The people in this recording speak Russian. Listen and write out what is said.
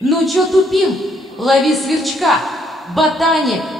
Ну чё тупим? Лови сверчка! Ботаник!